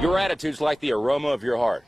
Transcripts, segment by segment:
Your attitude's like the aroma of your heart.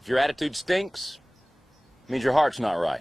If your attitude stinks, it means your heart's not right.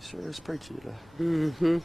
You sure is preachy today. Mm-hmm.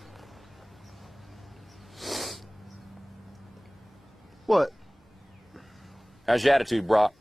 What? How's your attitude, Brock?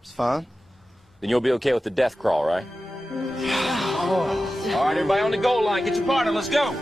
It's fine. Then you'll be okay with the death crawl, right? All right, everybody on the goal line. Get your partner. Let's go. All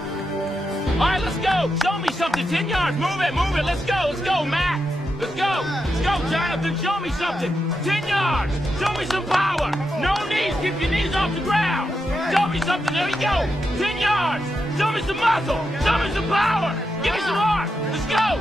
right, let's go. Show me something. 10 yards. Move it, move it. Let's go. Let's go, Matt. Let's go. Let's go, Jonathan. Show me something. 10 yards. Show me some power. No knees. Keep your knees off the ground. Show me something. There you go. 10 yards. Show me some muscle. Show me some power. Give me some heart. Let's go.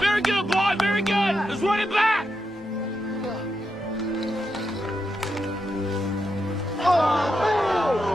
Very good, boy. Very good. Let's run it back. Oh, man,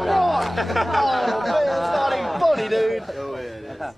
oh, it's not even funny, dude. Oh, yeah.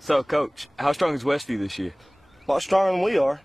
So, Coach, how strong is Westview this year? A lot stronger than we are.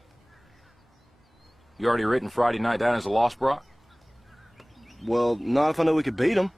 You already written Friday night down as a loss, Brock? Well, not if I know we could beat them.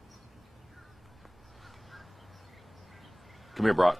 Come here, Brock.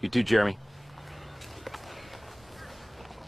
You too, Jeremy.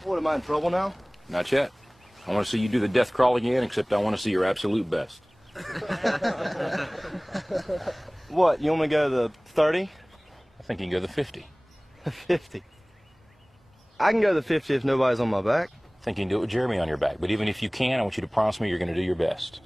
What, am I in trouble now? Not yet. I want to see you do the death crawl again, except I want to see your absolute best. What, you want me to go to the 30? I think you can go to the 50. 50. I can go to the 50 if nobody's on my back. I think you can do it with Jeremy on your back. But even if you can, I want you to promise me you're going to do your best.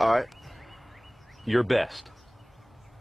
All right. Your best.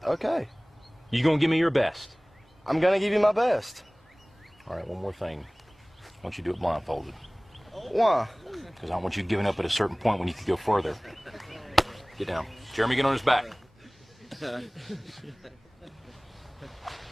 Okay. You going to give me your best? I'm going to give you my best. All right, one more thing. I want you to do it blindfolded. Why? Because I want you giving up at a certain point when you could go further. Get down. Jeremy, get on his back.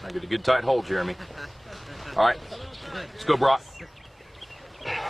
Now get a good tight hold, Jeremy. All right, let's go, Brock.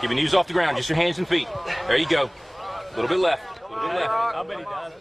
Keep your knees off the ground, just your hands and feet. There you go. A little bit left. A little bit left. I bet he does.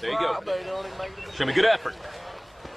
There you go. Show me good effort.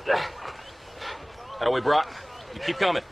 That way, Brock. You keep coming.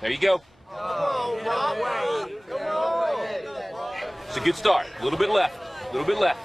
There you go. It's a good start. A little bit left. A little bit left.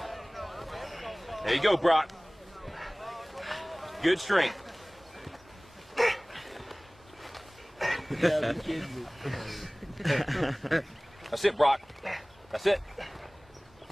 There you go, Brock. Good strength. That's it, Brock. That's it.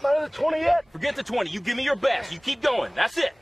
Not at the 20 yet? Forget the 20. You give me your best. You keep going. That's it.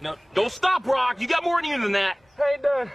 No, don't stop, Brock. You got more in you than that. I ain't done.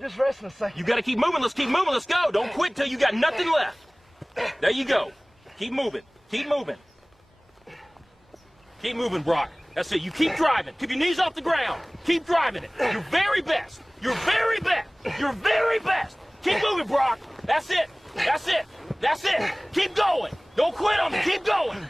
Just resting a second. You got to keep moving. Let's keep moving. Let's go. Don't quit till you got nothing left. There you go. Keep moving. Keep moving. Keep moving, Brock. That's it. You keep driving. Keep your knees off the ground. Keep driving it. Your very best. Your very best. Your very best. Keep moving, Brock. That's it. That's it. That's it. Keep going. Don't quit on me. Keep going.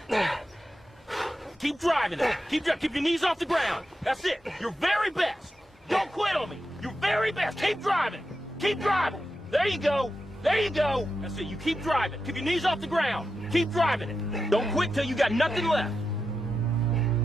Keep driving it. Keep dri- keep your knees off the ground. That's it. Your very best. Don't quit on me. Your very best. Keep driving. Keep driving. There you go. There you go. That's it. You keep driving. Keep your knees off the ground. Keep driving it. Don't quit till you got nothing left.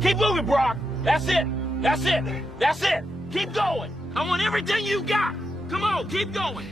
Keep moving, Brock. That's it. That's it. That's it. Keep going. I want everything you got. Come on, keep going.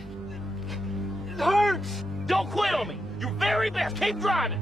It hurts. Don't quit on me. Your very best. Keep driving.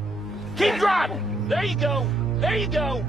Keep driving. There you go. There you go.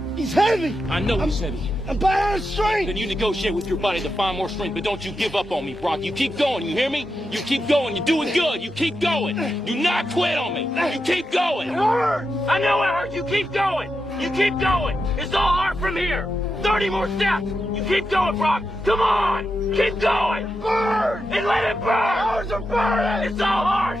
He's heavy. I know he's heavy. I'm bad out of strength. Then you negotiate with your body to find more strength, but don't you give up on me, Brock. You keep going, you hear me? You keep going, you're doing good, you keep going. Do not quit on me. You keep going. It hurts. I know it hurts. You keep going. You keep going. It's all hard from here. 30 more steps. You keep going, Brock. Come on. Keep going. Burn. And let it burn. Ours are burning. It's all hard.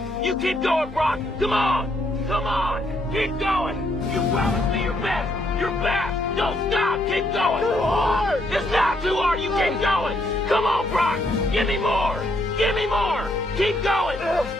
You keep going, Brock. Come on. Come on. Keep going. You promised me your best. Your best. Don't stop. Keep going. Too hard. It's not too hard. You keep going. Come on, Brock. Give me more. Give me more. Keep going.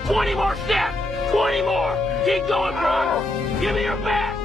20 more steps. 20 more. Keep going, Brock. Give me your best.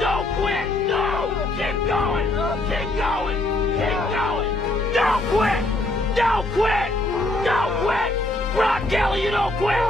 Don't quit. No. Keep going. Keep going. Keep going. Don't quit. Don't quit. Don't quit. Brock Kelly, you don't quit.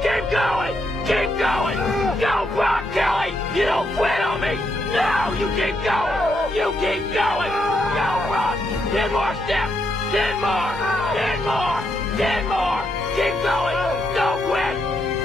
Keep going. Keep going. Go, Brock Kelly. You don't quit on me. No! You keep going! You keep going! Go, run! Ten more steps! Ten more! Ten more! Ten more! Keep going! Don't quit!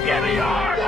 Give me your yours!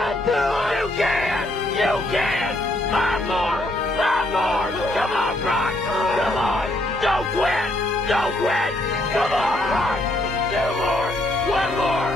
You can! You can! Five more! Five more! Come on, Brock! Come on! Don't quit! Don't quit! Come on, Brock! Two more! One more!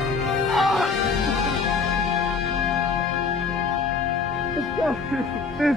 Oh.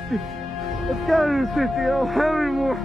50. 50. I don't have any more.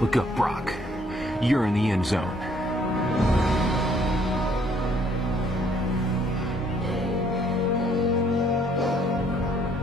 Look up, Brock. You're in the end zone.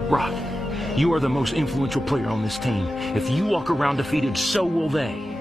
Brock, you are the most influential player on this team. If you walk around defeated, so will they.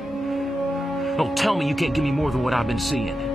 Don't tell me you can't give me more than what I've been seeing.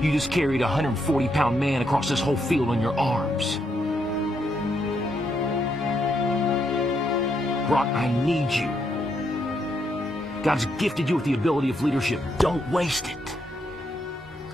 You just carried a 140 pound man across this whole field on your arms. Brock, I need you. God's gifted you with the ability of leadership. Don't waste it.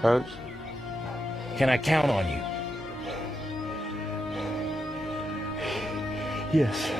Coach, Can I count on you? Yes.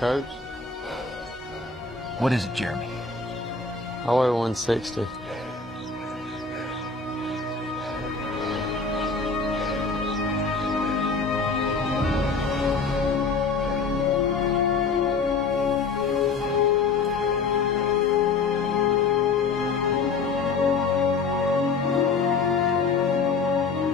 coach, What is it, Jeremy? I weigh 160.